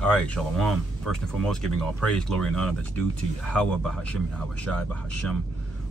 All right, Shalom. First and foremost, giving all praise, glory, and honor that's due to Yahweh, Bahashim, Yahweh Shai, Bahashim,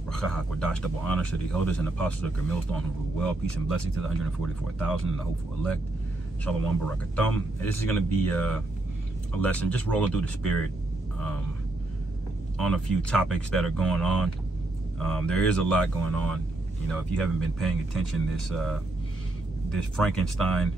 Rachahak, Wadash, double honor to the elders and apostles of Millstone who rule well. Peace and blessing to the 144,000 and the hopeful elect. Shalom, Barakathum. This is going to be a, a, lesson just rolling through the spirit um, on a few topics that are going on. Um, there is a lot going on. You know, if you haven't been paying attention, this uh, this Frankenstein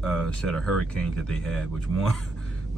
uh, set of hurricanes that they had, which one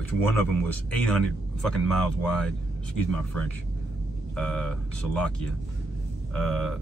which one of them was 800 fucking miles wide. Excuse my French. Uh, Slovakia. Uh,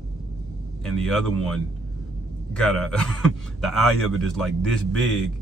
and the other one got a the eye of it is like this big,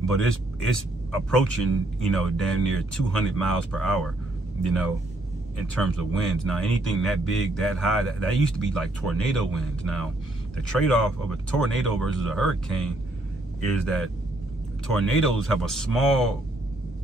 but it's it's approaching you know damn near 200 miles per hour. You know, in terms of winds. Now anything that big, that high, that, that used to be like tornado winds. Now the trade-off of a tornado versus a hurricane is that tornadoes have a small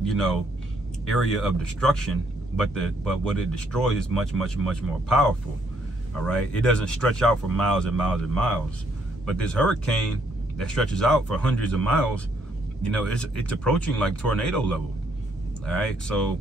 you know, area of destruction, but the but what it destroys is much, much, much more powerful. All right. It doesn't stretch out for miles and miles and miles. But this hurricane that stretches out for hundreds of miles, you know, it's it's approaching like tornado level. All right. So,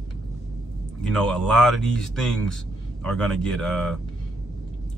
you know, a lot of these things are gonna get uh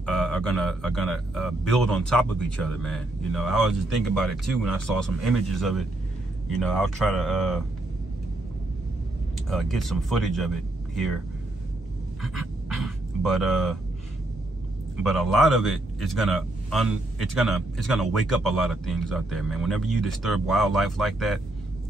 uh, are gonna are gonna uh, build on top of each other, man. You know, I was just thinking about it too when I saw some images of it. You know, I'll try to uh, uh, get some footage of it here. but uh, but a lot of it is gonna un it's gonna it's gonna wake up a lot of things out there, man. Whenever you disturb wildlife like that,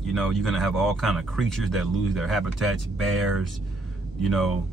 you know you're gonna have all kind of creatures that lose their habitats, bears, you know,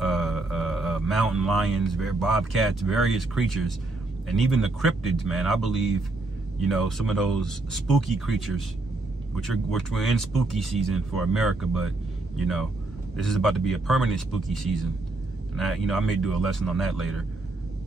uh, uh, uh mountain lions, bobcats, various creatures, and even the cryptids, man. I believe, you know, some of those spooky creatures, which are which we're in spooky season for America, but you know, this is about to be a permanent spooky season. And I, you know, I may do a lesson on that later.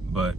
But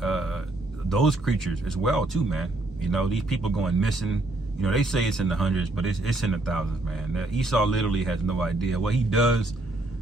uh, those creatures as well too, man. You know, these people going missing. You know, they say it's in the hundreds, but it's, it's in the thousands, man. Esau literally has no idea what he does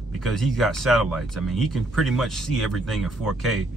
because he's got satellites. I mean, he can pretty much see everything in 4K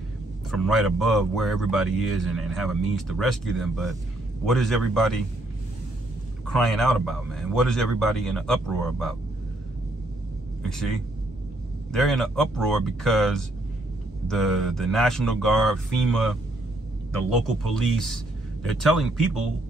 from right above where everybody is and, and have a means to rescue them. But what is everybody crying out about, man? What is everybody in an uproar about? You see, they're in an uproar because the the National Guard, FEMA, the local police, they're telling people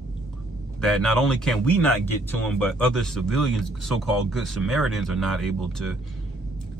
that not only can we not get to them, but other civilians, so-called good Samaritans, are not able to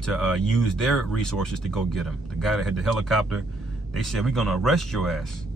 to uh, use their resources to go get them. The guy that had the helicopter, they said we're gonna arrest your ass.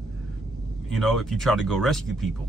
You know, if you try to go rescue people.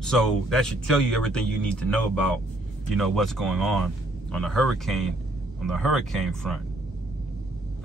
So that should tell you everything you need to know about, you know, what's going on on the hurricane, on the hurricane front.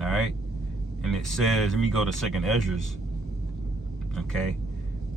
All right. And it says, let me go to second Esdras. Okay.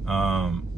Um,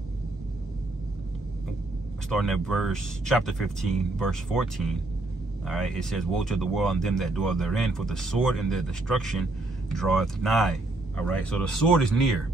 starting at verse chapter 15, verse 14. All right. It says, Woe to the world and them that dwell therein, for the sword and their destruction draweth nigh. All right. So the sword is near.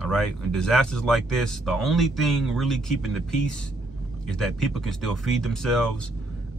All right. In disasters like this, the only thing really keeping the peace is that people can still feed themselves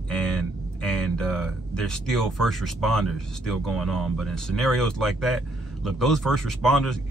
and and uh, there's still first responders still going on. But in scenarios like that, look, those first responders,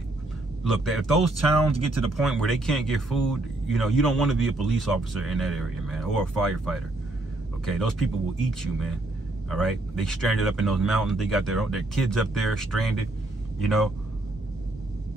look, if those towns get to the point where they can't get food, you know, you don't want to be a police officer in that area, man, or a firefighter. Okay, those people will eat you, man. All right, they stranded up in those mountains. They got their their kids up there stranded, you know.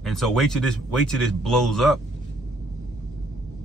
And so wait till this wait till this blows up.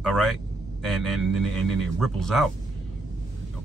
All right, and and and then it ripples out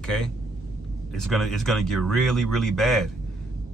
okay it's gonna it's gonna get really really bad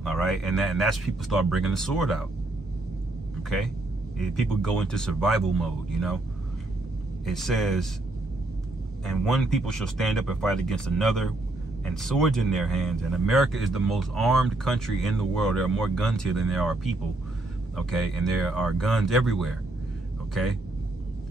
all right? And that and that's people start bringing the sword out okay? Eh, people go into survival mode you know? It says and one people shall stand up and fight against another and swords in their hands. And america is the most armed country in the world. There are more guns here than there are people okay? And there are guns everywhere okay?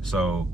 So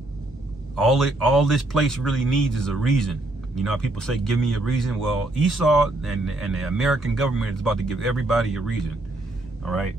all it all this place really needs is a reason you know, people say, give me a reason. Well, Esau and, and the American government is about to give everybody a reason. All right.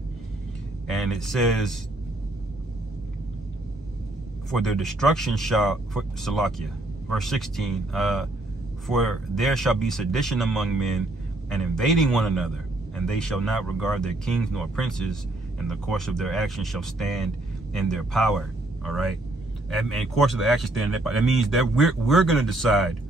And it says, for their destruction shall, for Salakia, verse 16, uh, for there shall be sedition among men and invading one another, and they shall not regard their kings nor princes, and the course of their action shall stand in their power. All right. And, and course of the action stand in their power. That means that we're, we're going to decide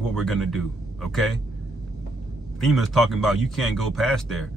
what we're going to do. Okay. FEMA's talking about you can't go past there,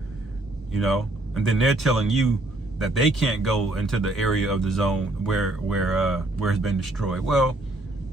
you know, and then they're telling you that they can't go into the area of the zone where where uh, where it's been destroyed. Well,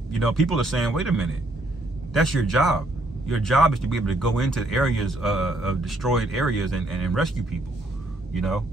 you know, people are saying, wait a minute, that's your job. Your job is to be able to go into areas uh, of destroyed areas and, and rescue people, you know.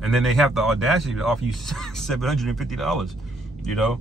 And then they have the audacity to offer you seven hundred and fifty dollars. You know,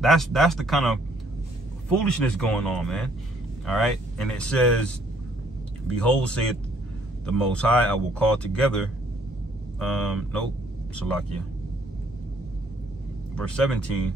that's that's the kind of foolishness going on, man. All right, and it says, "Behold, saith the Most High, I will call together." Um, nope, Salakia. Verse seventeen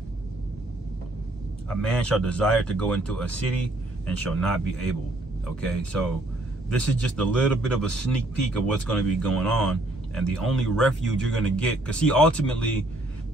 a man shall desire to go into a city and shall not be able. Okay, so this is just a little bit of a sneak peek of what's going to be going on. And the only refuge you're going to get, because see, ultimately,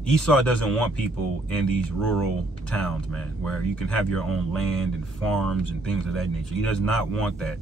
Esau doesn't want people in these rural towns, man, where you can have your own land and farms and things of that nature. He does not want that,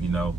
you know.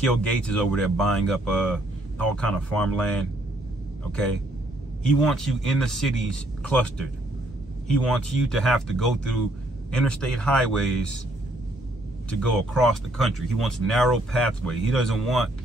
Bill Gates is over there buying up uh, all kind of farmland, okay? He wants you in the cities clustered he wants you to have to go through interstate highways to go across the country. He wants narrow pathway. He doesn't want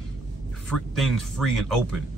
free, things free and open.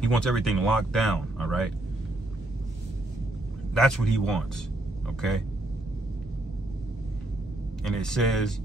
He wants everything locked down, all right? That's what he wants, okay? And it says,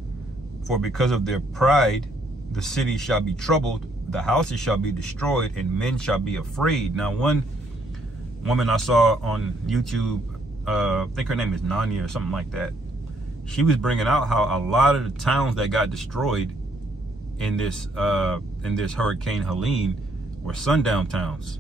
For because of their pride, the city shall be troubled, the houses shall be destroyed, and men shall be afraid. Now, one woman I saw on YouTube uh, I think her name is Nanya or something like that. She was bringing out how a lot of the towns that got destroyed in this uh, in this Hurricane Helene were sundown towns.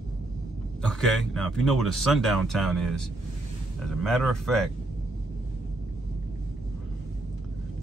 Okay, now if you know what a sundown town is, as a matter of fact,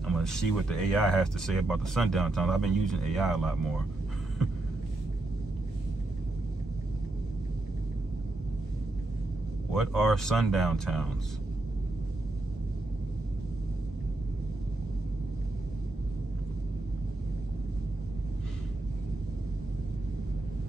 I'm gonna see what the AI has to say about the sundown towns. I've been using AI a lot more. What are sundown towns?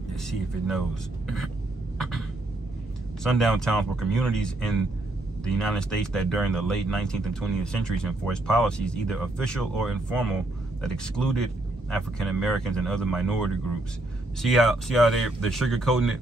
Let's see if it knows. sundown towns were communities in the United States that during the late 19th and 20th centuries enforced policies, either official or informal, that excluded African Americans and other minority groups. See how see how they they're sugarcoating it?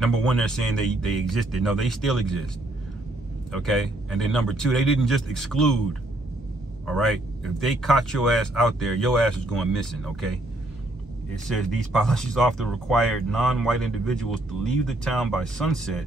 number one, they're saying they, they existed. No, they still exist. Okay? And then number two, they didn't just exclude. All right? If they caught your ass out there, your ass is going missing. Okay? It says these policies often required non-white individuals to leave the town by sunset,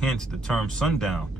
hence the term sundown.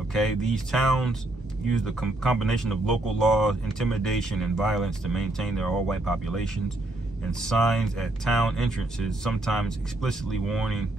Okay? These towns use the com combination of local laws, intimidation, and violence to maintain their all-white populations and signs at town entrances, sometimes explicitly warning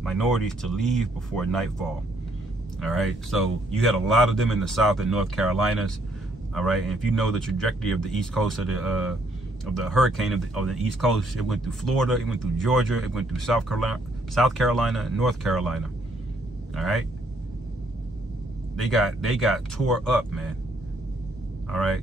minorities to leave before nightfall. All right, so you had a lot of them in the South and North Carolinas. All right, and if you know the trajectory of the East Coast of the uh, of the hurricane of the, of the East Coast, it went through Florida, it went through Georgia, it went through South Carolina, South Carolina, North Carolina. All right, they got they got tore up, man. All right.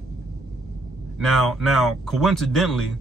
Now, now, coincidentally,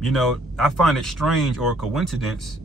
you know, I find it strange or coincidence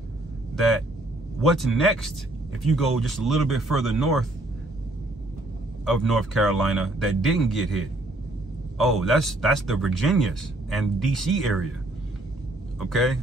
that what's next if you go just a little bit further north of North Carolina that didn't get hit. Oh, that's that's the Virginias and DC area. Okay?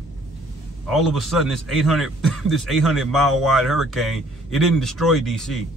All of a sudden this 800 this 800 mile wide hurricane, it didn't destroy DC.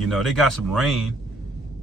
You know, they got some rain,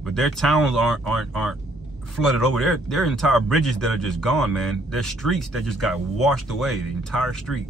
but their towns aren't aren't aren't flooded over. Their there are entire bridges that are just gone, man. Their streets that just got washed away, the entire street.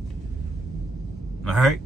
All right.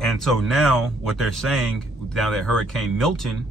And so now what they're saying, now that Hurricane Milton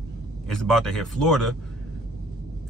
is about to hit Florida,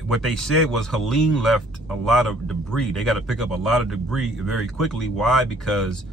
what they said was Helene left a lot of debris. They got to pick up a lot of debris very quickly. Why? Because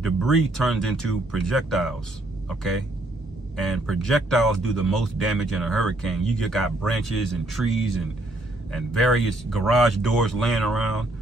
debris turns into projectiles, okay? and projectiles do the most damage in a hurricane. You got branches and trees and and various garage doors laying around.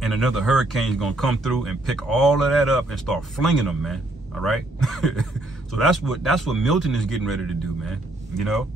And another hurricane is gonna come through and pick all of that up and start flinging them, man. All right. so that's what that's what Milton is getting ready to do, man. You know.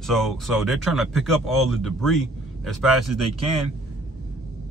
So so they're trying to pick up all the debris as fast as they can.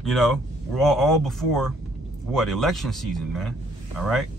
You know, we're all all before what election season, man. All right.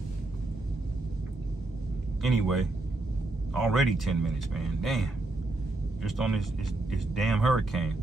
Anyway, already 10 minutes, man. Damn. just on this, this, this damn hurricane.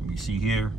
We see here.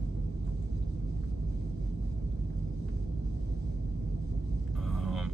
Um,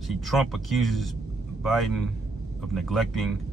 see, Trump accuses Biden of neglecting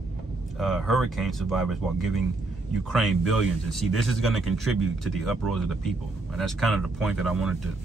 uh, hurricane survivors while giving Ukraine billions. And see, this is going to contribute to the uproars of the people, and that's kind of the point that I wanted to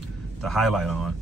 to highlight on.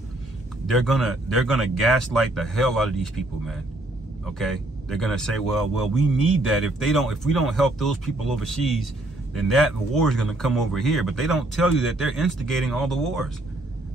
They're gonna they're gonna gaslight the hell out of these people, man. Okay, they're gonna say, well, well, we need that. If they don't, if we don't help those people overseas, then that war is gonna come over here. But they don't tell you that they're instigating all the wars.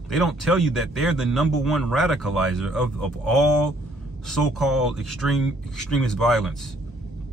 They don't tell you that they're the number one radicalizer of, of all so-called extreme extremist violence.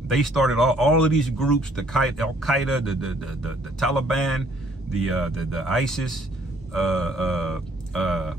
They started all, all of these groups, the Al Qaeda, the the, the the, the Taliban, the uh, the the ISIS, uh, uh, uh,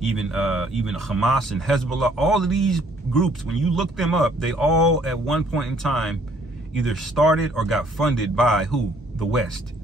even uh, even Hamas and Hezbollah. All of these groups, when you look them up, they all at one point in time either started or got funded by who? The West.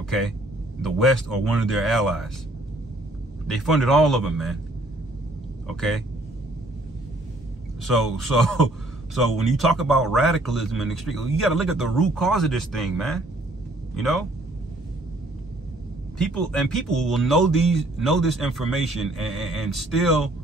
Okay, the West or one of their allies. They funded all of them, man. Okay, so so so when you talk about radicalism and extreme, you got to look at the root cause of this thing, man. You know, people and people will know these know this information and, and still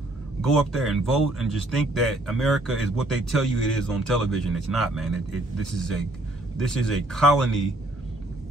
go up there and vote and just think that America is what they tell you it is on television. It's not, man. It, it, this is a this is a colony,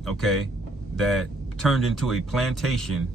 okay, that turned into a plantation.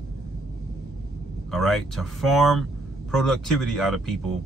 All right, to farm productivity out of people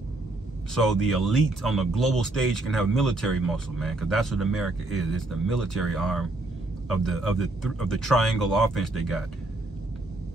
so the elite on the global stage can have military muscle, man, because that's what America is. It's the military arm of the of the of the triangle offense they got.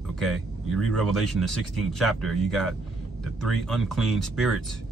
Okay, you read Revelation, the 16th chapter. You got the three unclean spirits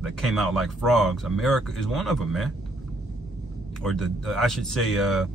that came out like frogs. America is one of them, man. Or the I should say, uh,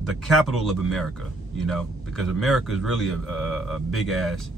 the capital of America. You know, because America is really a, a, a big ass,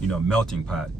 you know, melting pot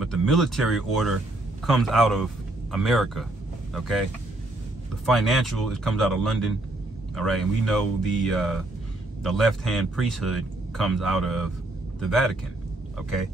but the military order comes out of America, okay? The financial, it comes out of London, all right? And we know the uh, the left-hand priesthood comes out of the Vatican, okay?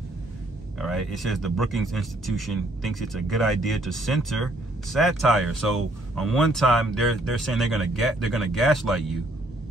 All right, it says the Brookings Institution thinks it's a good idea to censor satire. So on one time, they're they're saying they're gonna get they're gonna gaslight you,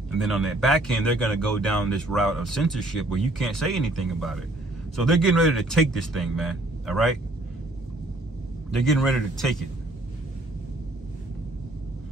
and then on that back end, they're gonna go down this route of censorship where you can't say anything about it. So they're getting ready to take this thing, man. All right? They're getting ready to take it.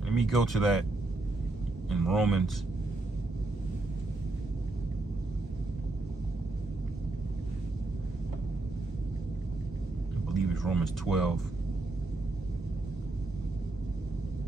Let me go to that in Romans. I believe it's Romans 12.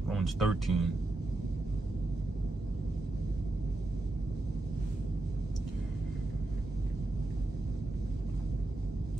Romans 13.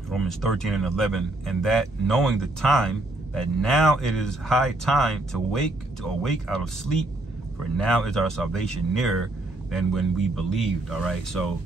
Romans 13 and 11, and that knowing the time, that now it is high time to wake, to awake out of sleep, for now is our salvation nearer than when we believed. All right. So,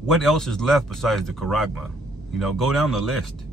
what else is left besides the charagma? You know, go down the list.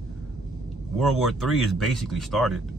World War III is basically started.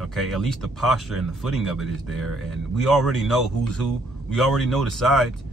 Okay, at least the posture and the footing of it is there, and we already know who's who. We already know the sides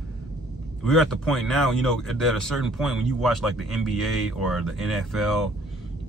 we're at the point now, you know, at a certain point when you watch like the NBA or the NFL,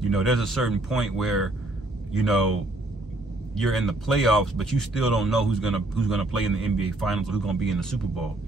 you know, there's a certain point where, you know, you're in the playoffs, but you still don't know who's gonna who's gonna play in the NBA Finals or who's gonna be in the Super Bowl.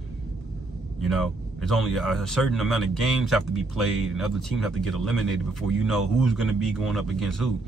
You know, there's only a, a certain amount of games have to be played, and other teams have to get eliminated before you know who's gonna be going up against who.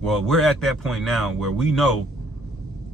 Well, we're at that point now where we know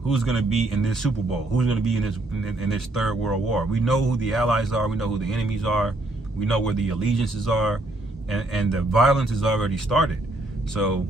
who's going to be in this Super Bowl, who's going to be in this in, in, this third world war. We know who the allies are, we know who the enemies are, we know where the allegiances are, and, and the violence has already started. So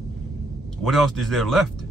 what else is there left?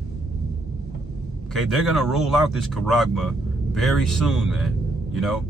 Okay, they're going to roll out this charagma very soon, man, you know?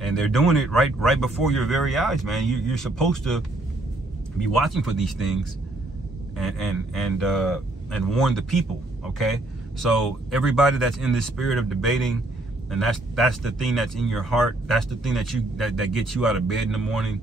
And they're doing it right right before your very eyes, man. You, you're supposed to be watching for these things and and and uh, and warn the people, okay? So everybody that's in this spirit of debating, and that's that's the thing that's in your heart. That's the thing that you that, that gets you out of bed in the morning.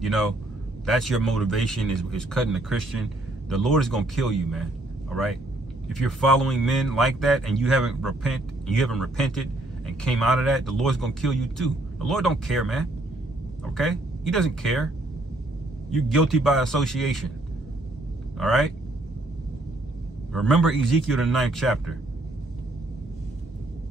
You know, that's your motivation is, is cutting a Christian. The Lord is gonna kill you, man. All right. If you're following men like that and you haven't repent, you haven't repented and came out of that, the Lord's gonna kill you too. The Lord don't care, man. Okay? He doesn't care. You're guilty by association. All right? Remember Ezekiel, the ninth chapter.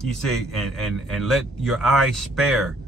He say, and, and, and let your eye spare.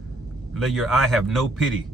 Let your eye have no pity.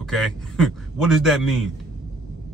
Okay? what does that mean?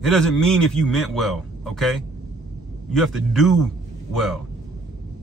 It doesn't mean if you meant well, okay? You have to do well.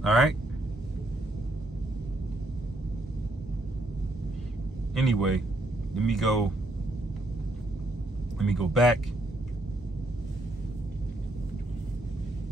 All right? Anyway, let me go let me go back.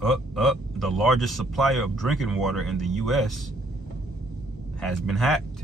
Up, up, the largest supplier of drinking water in the U.S. has been hacked.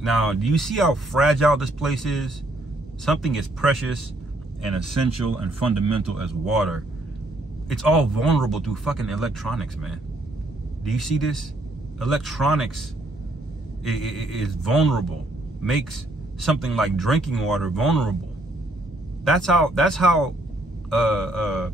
Now, do you see how fragile this place is? Something as precious and essential and fundamental as water. It's all vulnerable to fucking electronics, man. Do you see this? Electronics is vulnerable, makes something like drinking water vulnerable. That's how that's how uh uh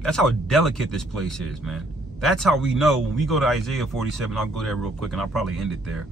that's how delicate this place is, man. That's how we know when we go to Isaiah 47, I'll go there real quick and I'll probably end it there.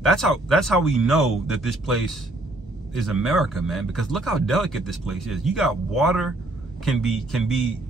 That's how that's how we know that this place is America, man, because look how delicate this place is. You got water can be can be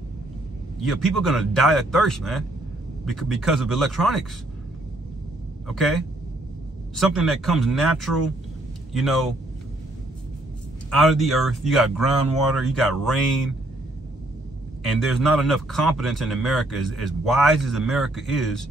yeah, people gonna die of thirst, man, because because of electronics. Okay? Something that comes natural, you know, out of the earth. You got groundwater, you got rain, and there's not enough competence in America. As, as wise as America is,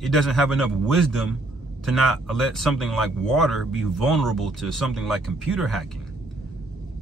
it doesn't have enough wisdom to not let something like water be vulnerable to something like computer hacking.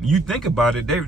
You think about it, they,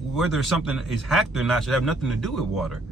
whether something is hacked or not should have nothing to do with water.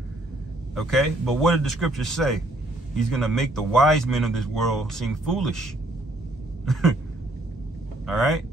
Okay? But what did the scriptures say? He's going to make the wise men of this world seem foolish. All right?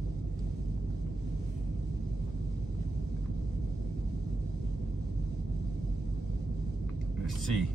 See.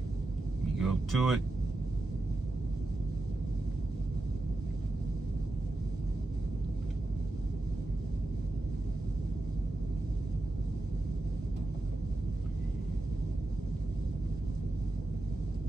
We go to it.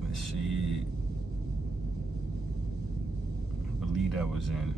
Let's see. I believe that was in.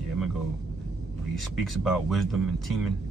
Yeah, I'm gonna go. He speaks about wisdom and Teman.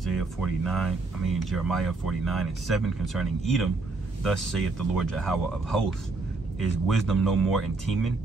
Isaiah 49, I mean Jeremiah 49 and 7 concerning Edom, thus saith the Lord Jehovah of hosts, is wisdom no more in Teman?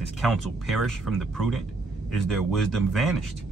Is counsel perished from the prudent? Is their wisdom vanished?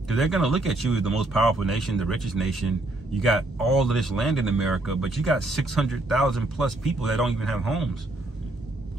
Because they're going to look at you as the most powerful nation, the richest nation. You got all of this land in America, but you got 600,000 plus people that don't even have homes.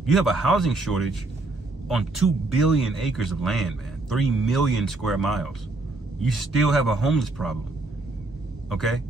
You have a housing shortage on 2 billion acres of land, man. 3 million square miles you still have a homeless problem. Okay?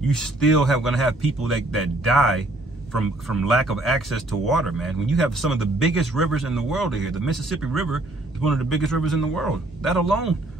You still have gonna have people that, that die from from lack of access to water, man. When you have some of the biggest rivers in the world here, the Mississippi River is one of the biggest rivers in the world. That alone.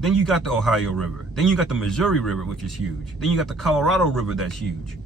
Then you got the Ohio River. Then you got the Missouri River, which is huge. Then you got the Colorado River, that's huge.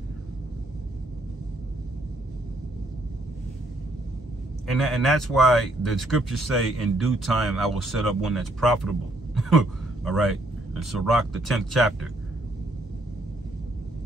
And, that, and that's why the scriptures say, in due time, I will set up one that's profitable. All right. And Sirach, the 10th chapter.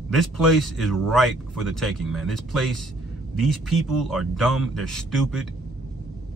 This place is ripe for the taking, man. This place, these people are dumb, they're stupid,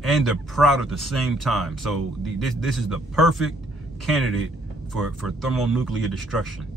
and they're proud at the same time. So the, this this is the perfect candidate for, for thermonuclear destruction.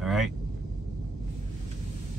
All right.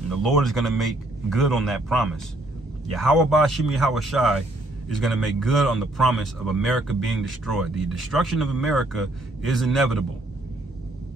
And the Lord is going to make good on that promise. Yahweh Bashim Yahweh Shai is going to make good on the promise of America being destroyed. The destruction of America is inevitable.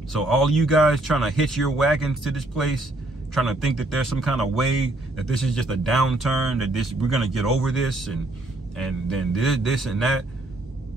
So all you guys trying to hitch your wagons to this place, trying to think that there's some kind of way that this is just a downturn, that this we're going to get over this and and then this, this and that,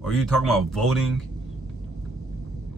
or you talking about voting,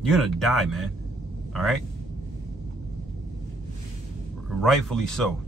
you're going to die, man. All right? Rightfully so.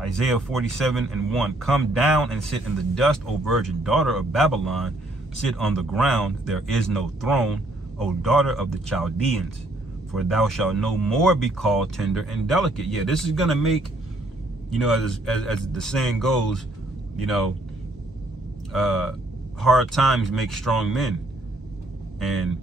Isaiah 47 and 1. Come down and sit in the dust, O virgin daughter of Babylon. Sit on the ground, there is no throne, O daughter of the Chaldeans. For thou shalt no more be called tender and delicate. Yeah, this is going to make, you know, as, as, as, the saying goes, you know, uh, hard times make strong men. and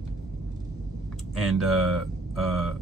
and uh, uh,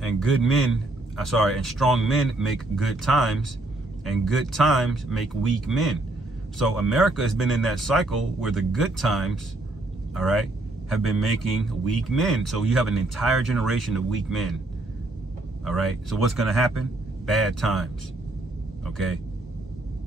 and good men, uh, sorry, and strong men make good times, and good times make weak men. So America has been in that cycle where the good times, all right, have been making weak men. So you have an entire generation of weak men. All right. So what's going to happen? Bad times. Okay.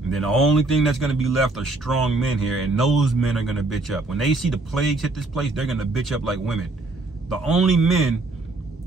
And then the only thing that's going to be left are strong men here, and those men are going to bitch up. When they see the plagues hit this place, they're going to bitch up like women. The only men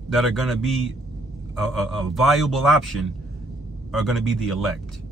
that are going to be a, a, viable option are going to be the elect.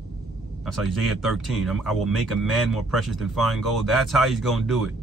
That's Isaiah 13. I will make a man more precious than fine gold. That's how he's going to do it.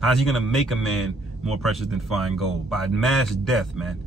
How's he going to make a man more precious than fine gold? By mass death, man.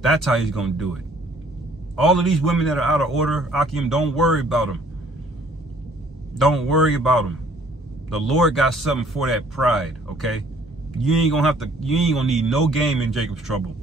That's how he's going to do it. All of these women that are out of order, Akim, don't worry about them. Don't worry about them. The Lord got something for that pride, okay? You ain't gonna have to. You ain't gonna need no game in Jacob's trouble.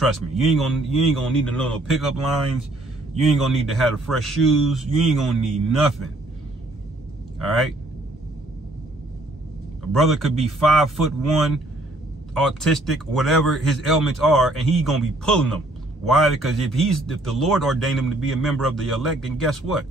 Trust me. You ain't gonna. You ain't gonna need to know no pickup lines. You ain't gonna need to have the fresh shoes. You ain't gonna need nothing. All right. A brother could be five foot one, autistic, whatever his ailments are, and he gonna be pulling them. Why? Because if he's if the Lord ordained him to be a member of the elect, then guess what?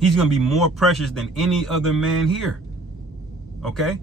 He's to be more precious than any other man here. Okay?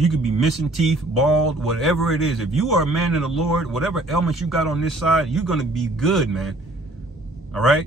You could be missing teeth, bald, whatever it is. If you are a man in the Lord, whatever ailments you got on this side, you're going to be good, man. All right?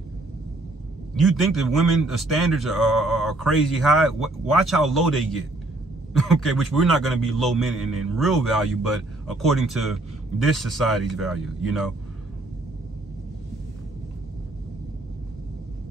You think that women, the standards are, are, are crazy high. Watch how low they get. okay, which we're not going to be low men in, in real value, but according to this society's value, you know.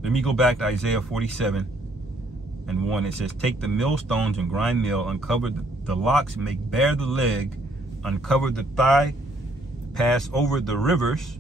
Let me go back to Isaiah 47 and 1. It says, Take the millstones and grind meal, uncover the, locks, make bare the leg, uncover the thigh, pass over the rivers.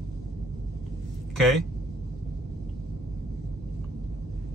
Okay?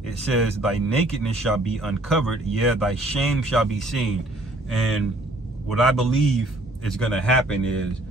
it says, Thy nakedness shall be uncovered, yeah, thy shame shall be seen. And what I believe is going to happen is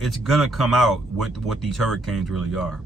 it's going to come out what, what these hurricanes really are.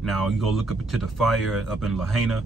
Now, you go look up to the fire up in Lahaina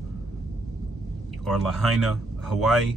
or Lahaina, Hawaii.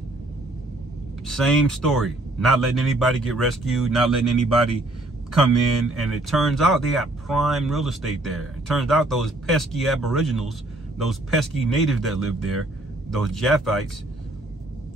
Same story. Not letting anybody get rescued, not letting anybody come in. And it turns out they got prime real estate there. It turns out those pesky aboriginals those pesky natives that lived there, those Japhites,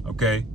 okay,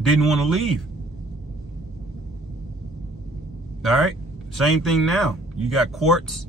didn't want to leave. All right, same thing now. You got quartz.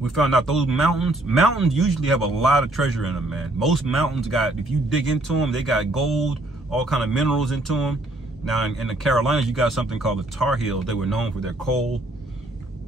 We found out those mountains, mountains usually have a lot of treasure in them, man. Most mountains got, if you dig into them, they got gold, all kind of minerals into them. Now in, in the Carolinas, you got something called the Tar Heels. They were known for their coal,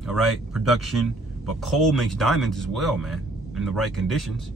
all right, production. But coal makes diamonds as well, man in the right conditions.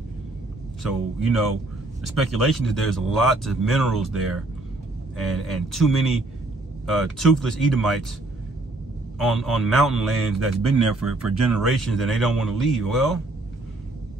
So, you know, the speculation is there's lots of minerals there and, and too many uh, toothless Edomites on, on mountain lands that's been there for, for generations and they don't want to leave. Well,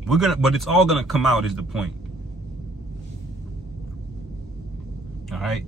we're to, but it's all to come out is the point. All right.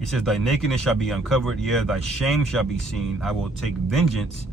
It says, Thy nakedness shall be uncovered, yea, thy shame shall be seen. I will take vengeance,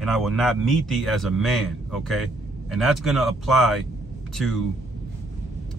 and I will not meet thee as a man. Okay? And that's going to apply to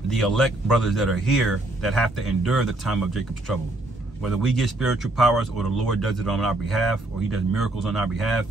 the elect brothers that are here that have to endure the time of Jacob's trouble. Whether we get spiritual powers or the Lord does it on our behalf or he does miracles on our behalf,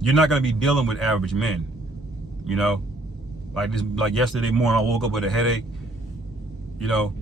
you're not going to be dealing with average men. You know, like this, like yesterday morning, I woke up with a headache. You know,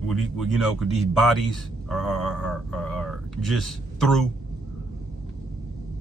would, you know, could these bodies are, are, are, are just through,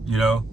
you know,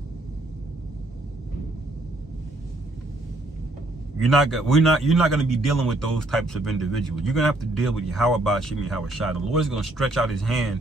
You're not gonna we're not you're not gonna be dealing with those types of individuals. You're gonna have to deal with how about Bashim Yahweh Shai. The Lord's gonna stretch out his hand,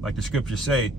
like the scriptures say,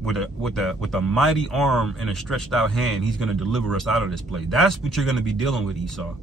with a with a with a mighty arm and a stretched out hand, he's gonna deliver us out of this place. That's what you're gonna be dealing with, Esau.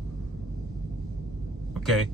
Okay?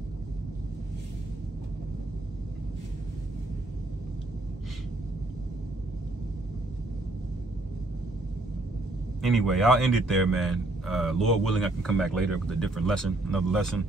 anyway, I'll end it there, man. Uh, Lord willing, I can come back later with a different lesson, another lesson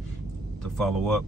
to follow up.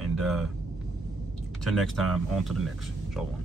And uh, till next time, on to the next. So.